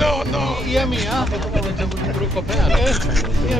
Non, non. Yami, hein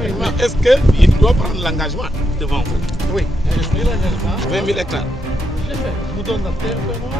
Mais est-ce qu'il doit prendre l'engagement devant vous Oui. Je suis là, 20 000 hectares. Je sais. Je vous donne la terre, moi.